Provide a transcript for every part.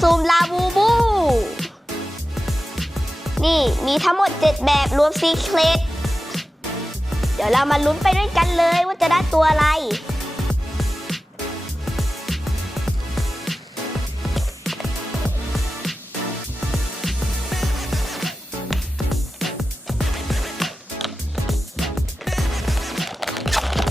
ซูมลาบูบู นี่มีทั้งหมด 7 แบบรวมซีเคล็ดเดี๋ยวเรามาลุ้นไปด้วยกันเลยว่าจะได้ตัวอะไร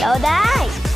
เราได้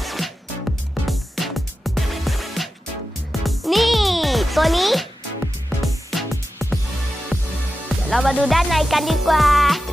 เรามาดูด้านในกันดีกว่า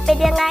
เป็นยังไง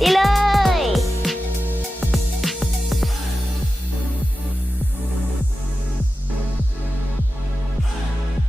นี่เลย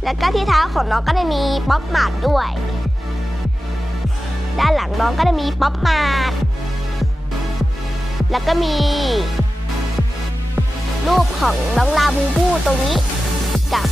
แล้วก็ที่เท้าของน้องก็จะมีป๊อปมาดด้วย ด้านหลังน้องก็จะมีป๊อปมาดแล้วก็มี รูปของน้องลาบูบูตรงนี้ กับ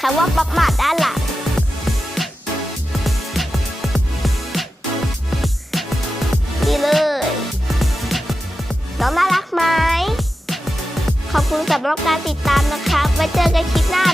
คำว่าป๊อปมาดด้านหลังนี่เลย น้องน่ารักไหมขอบคุณสำหรับการติดตามนะครับไว้เจอกันคลิปหน้า